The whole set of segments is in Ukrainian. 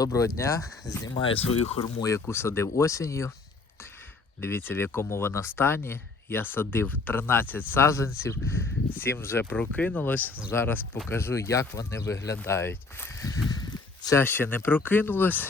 Доброго дня. Знімаю свою хурму, яку садив осінню. Дивіться, в якому вона стані. Я садив 13 саджанців, 7 вже прокинулось. Зараз покажу, як вони виглядають. Ця ще не прокинулась.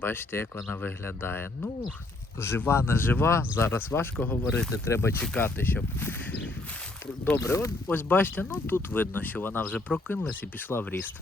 Бачите, як вона виглядає. Ну, жива, не жива. Зараз важко говорити, треба чекати, щоб. Добре, ось бачите, ну тут видно, що вона вже прокинулась і пішла в ріст.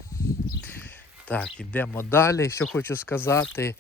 Так, йдемо далі. Що хочу сказати,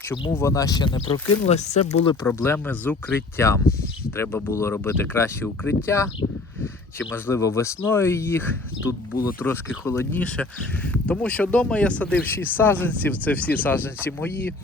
чому вона ще не прокинулась, це були проблеми з укриттям. Треба було робити краще укриття, чи можливо весною їх. Тут було трошки холодніше. Тому що вдома я садив 6 саджанців, це всі саджанці мої.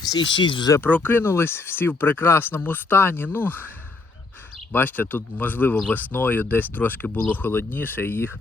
Всі 6 вже прокинулись, всі в прекрасному стані. Ну, бачите, тут можливо весною десь трошки було холодніше, і їх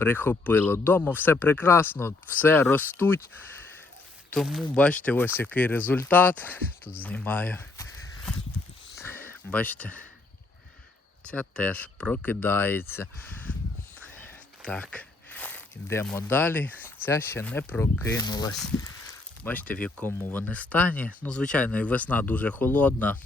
прихопило. Дома все прекрасно, все ростуть. Тому бачите, ось який результат. Тут знімаю. Бачите, ця теж прокидається. Так, йдемо далі. Ця ще не прокинулась. Бачите, в якому вони стані. Ну, звичайно, і весна дуже холодна.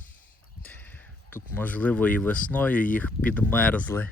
Тут, можливо, і весною їх підмерзли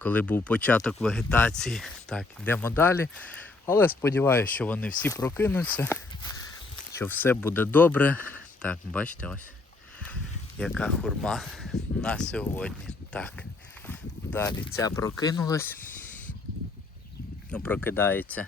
коли був початок вегетації. Так, йдемо далі. Але сподіваюся, що вони всі прокинуться, що все буде добре. Так, бачите ось яка хурма на сьогодні. Так, далі ця прокинулась. Ну, прокидається.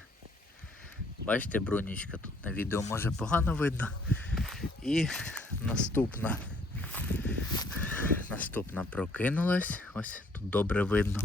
Бачите, брунічка тут на відео може погано видно. І наступна. Наступна прокинулась. Ось тут добре видно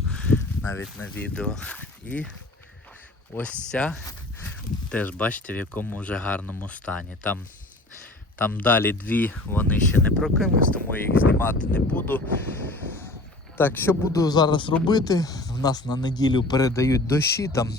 навіть на відео. І ось ця теж бачите в якому вже гарному стані. Там там далі дві вони ще не прокинулись, тому я їх знімати не буду. Так, що буду зараз робити? У нас на неділю передають дощі, там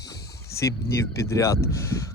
7 днів підряд.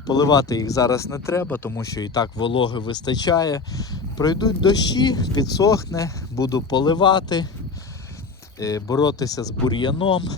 Поливати їх зараз не треба, тому що і так вологи вистачає. Пройдуть дощі, підсохне, буду поливати, е, боротися з бур'яном.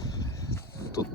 Тут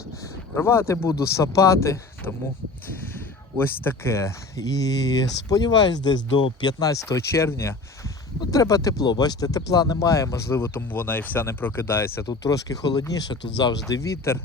рвати буду, сапати, тому ось таке. І сподіваюсь, десь до 15 червня. Ну, треба тепло, бачите, тепла немає, можливо, тому вона і вся не прокидається. Тут трошки холодніше, тут завжди вітер.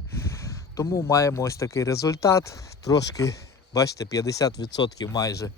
Тому маємо ось такий результат. Трошки, бачите, 50% майже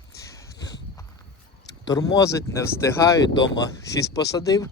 тормозить, не встигають. Дома 6 посадив,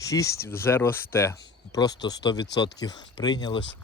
6 вже росте. Просто 100% прийнялось.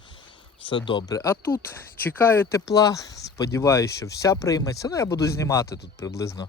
Все добре. А тут чекаю тепла, сподіваюся, що вся прийметься. Ну, я буду знімати тут приблизно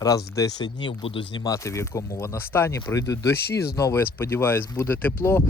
раз в 10 днів, буду знімати в якому вона стані. Пройдуть дощі, знову, я сподіваюся, буде тепло.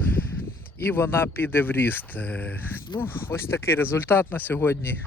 І вона піде в ріст. Е, Ну, ось такий результат на сьогодні.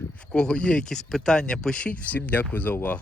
В кого є якісь питання, пишіть. Всім дякую за увагу.